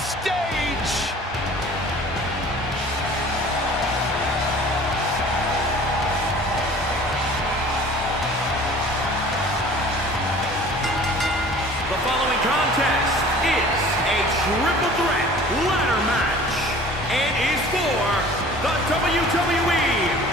stage. The following contest is a triple threat ladder match and is for the WWE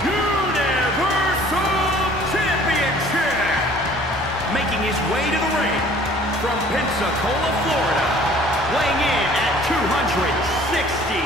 Universal Championship. Making his way to the ring from Pensacola, Florida, weighing in at 265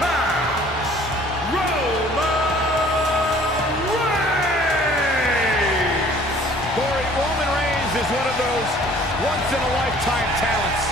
pounds, Roman Reigns! Corey, Roman Reigns is one of those once-in-a-lifetime talents.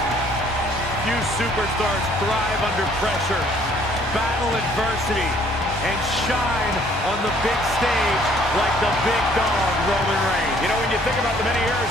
Few superstars thrive under pressure, battle adversity, and shine on the big stage like the big dog,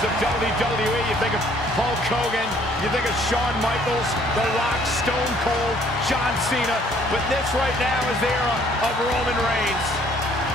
of WWE, you think of Hulk Hogan, you think of Shawn Michaels, The Rock, Stone Cold, John Cena, but this right now is the era of Roman Reigns.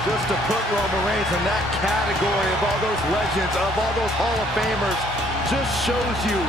Just to put Roman Reigns in that category of all those legends, of all those Hall of Famers, just shows you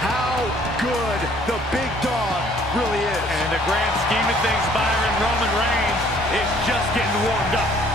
how good the big dog really is. And in the grand scheme of things, Byron, Roman Reigns is just getting warmed up.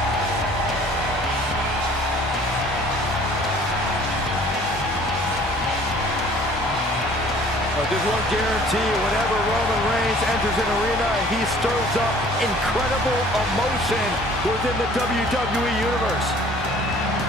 There's one guarantee, whenever Roman Reigns enters an arena, he stirs up incredible emotion within the WWE Universe.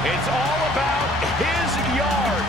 It's all about his yard.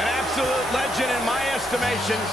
An absolute legend in my estimations.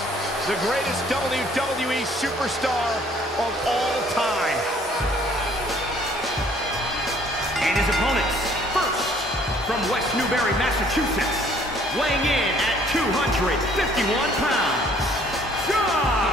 The greatest WWE superstar of all time. From West Newbury, Massachusetts, weighing in at 251 pounds, John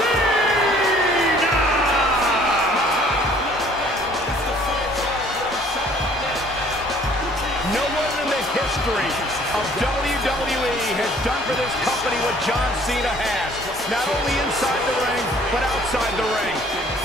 Cena! No one in the history of WWE has done for this company what John Cena has. Not only inside the ring, but outside the ring.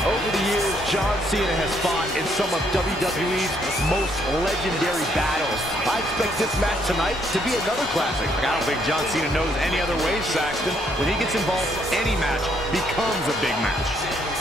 Over the years, John Cena has fought in some of WWE's most legendary battles. I expect this match tonight to be another classic. I don't think John Cena knows any other way, Saxton. When he gets involved, any match becomes a big match.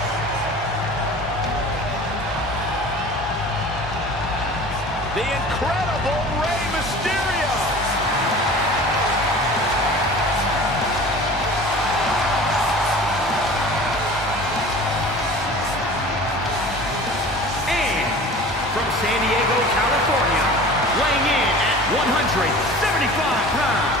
175 pounds,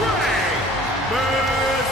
Rey Mysterio!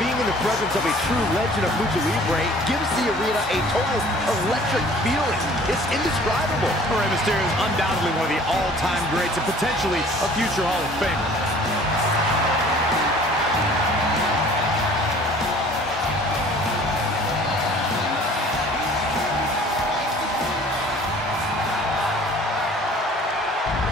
Being in the presence of a true legend of Lucha Libre gives the arena a total electric feeling. It's indescribable. Rey Mysterio is undoubtedly one of the all-time greats and potentially a future Hall of Famer.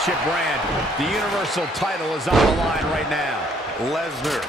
Flagship brand, the Universal title is on the line right now. Lesnar,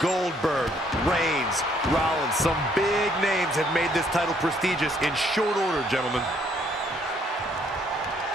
Goldberg, Reigns, Rollins. Some big names have made this title prestigious in short order, gentlemen.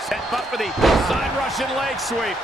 Set up for the side Russian leg sweep.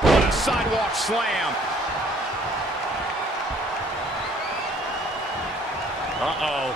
What a sidewalk slam. Uh-oh.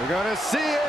We're gonna see it.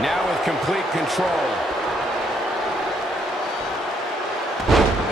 Now with complete control.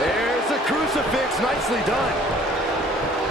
There's the crucifix. Nicely done.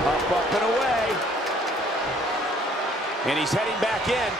Up, up, and away. And he's heading back in.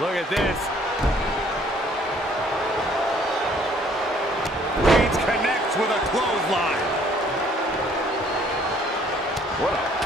Look at this.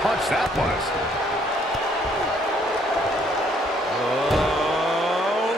Punch that was. Oh.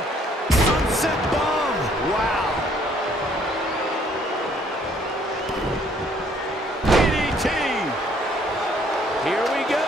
Sunset bomb. Wow. DDT. Here we go.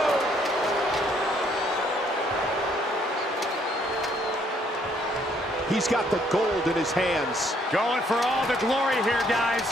He's got the gold in his hands. Going for all the glory here, guys.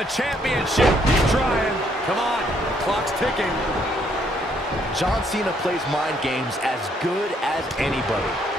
The championship. Keep trying. Come on. The clock's ticking. John Cena plays mind games as good as anybody.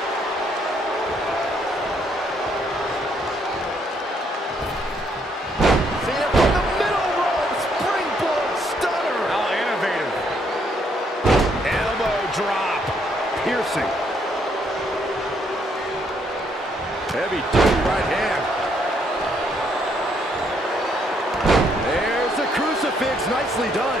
The crucifix, nicely done.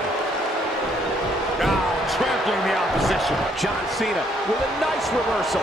Now trampling the opposition. John Cena with a nice reversal.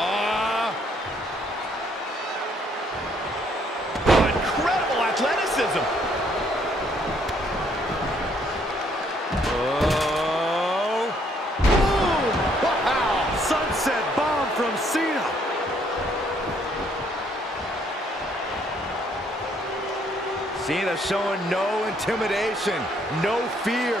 Cena showing no intimidation, no fear.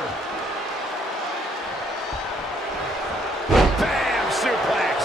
Bam! Suplex.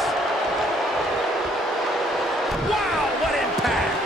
Wow, what impact!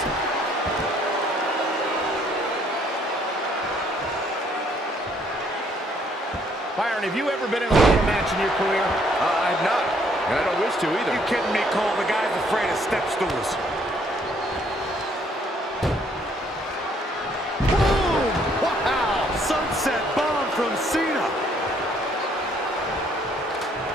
Byron, have you ever been in a match in your career? Uh, I've not, and I don't wish to either. You kidding me, Cole? The guy's afraid of step stools.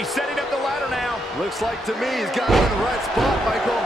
He's setting up the ladder now. Looks like to me he's got him in the right spot, Michael.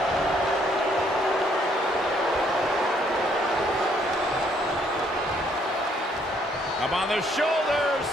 Up on the shoulders.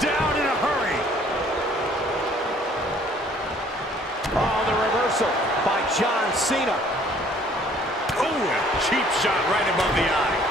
Down in a hurry. Oh, the reversal by John Cena. Ooh, a cheap shot right above the eye.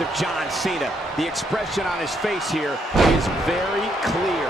Of John Cena. The expression on his face here is very clear.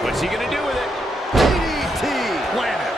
What's he going to do with it? DDT. Planted.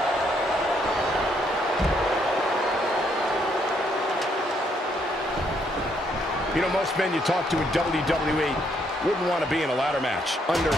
You know, most men you talk to in WWE wouldn't want to be in a ladder match under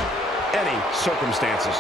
any circumstances.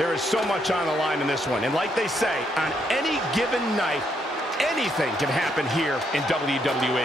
There is so much on the line in this one. And like they say, on any given night, anything can happen here in WWE.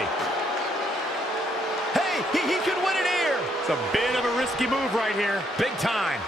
Hey, he, he could win it here. It's a bit of a risky move right here. Big time.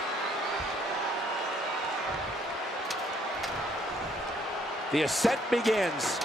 The ascent begins.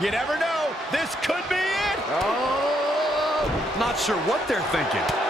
You never know. This could be it. Oh, Not sure what they're thinking.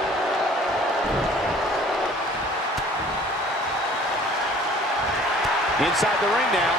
Inside the ring now.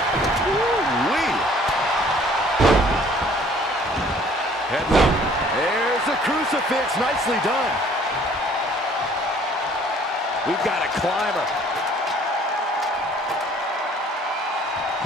Heads up. There's the crucifix, nicely done. We've got a climber.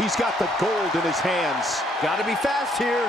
He's got the gold in his hands. Got to be fast here.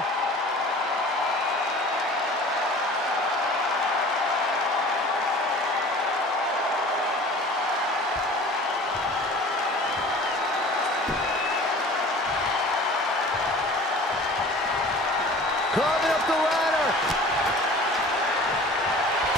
Climbing up the ladder.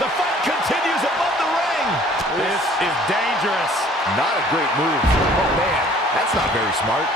The fight continues above the ring. This is dangerous. Not a great move. Oh, man. That's not very smart.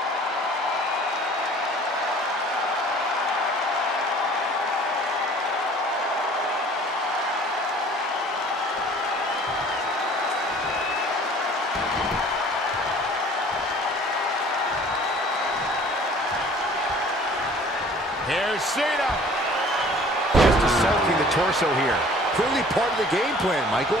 Torso here. Clearly part of the game plan, Michael.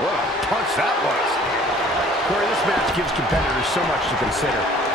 What a punch that was. Corey, this match gives competitors so much to consider.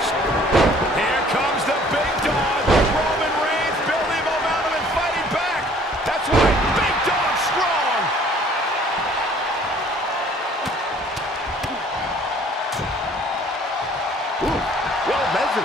Man,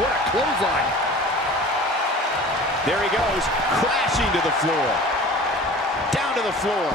what a clothesline. There he goes, crashing to the floor. Down to the floor.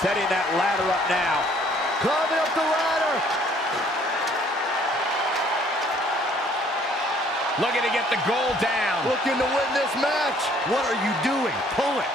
Setting that ladder up now. Climbing up the ladder. Looking to get the goal down. Looking to win this match. What are you doing? Pull it.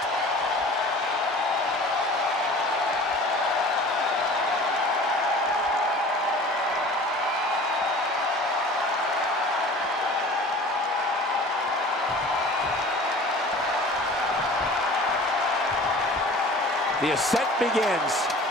The ascent begins.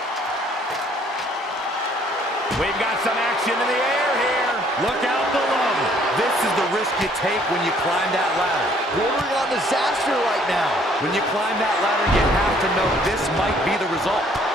We've got some action in the air here. Look out below. This is the risk you take when you climb that ladder. Bordering on disaster right now. When you climb that ladder, you have to know this might be the result.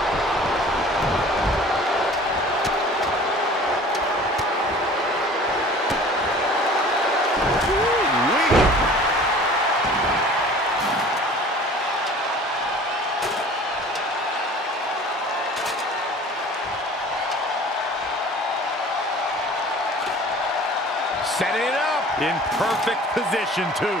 Setting it up. In perfect position, too.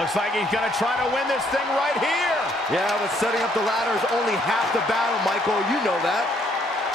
Looks like he's going to try to win this thing right here. Yeah, but setting up the ladder is only half the battle, Michael. You know that.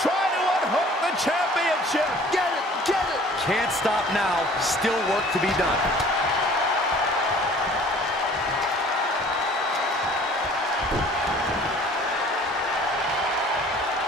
Try to unhook the championship. Get it, get it. Can't stop now. Still work to be done.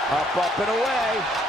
Up, up, and away.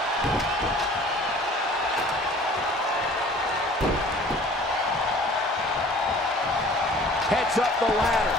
The ladder.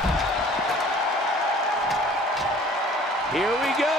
Here we go.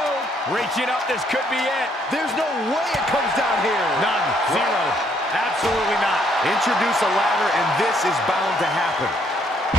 Reaching up, this could be it. There's no way it comes down here. None. Zero. Absolutely not. Introduce a ladder, and this is bound to happen.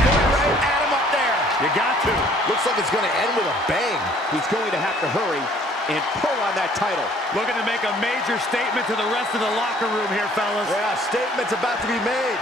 Going right at him up there. You got to. Looks like it's going to end with a bang. He's going to have to hurry and pull on that title. Looking to make a major statement to the rest of the locker room here, fellas. Yeah, statement's about to be made.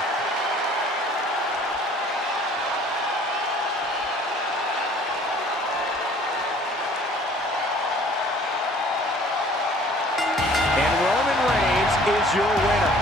Is your winner.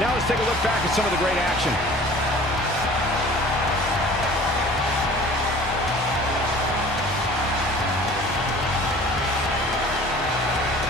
Now let's take a look back at some of the great action.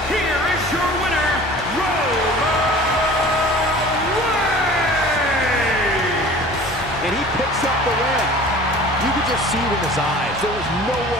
Here is your winner, Roman Reigns. and he picks up the win. You could just see it in his eyes. There was no way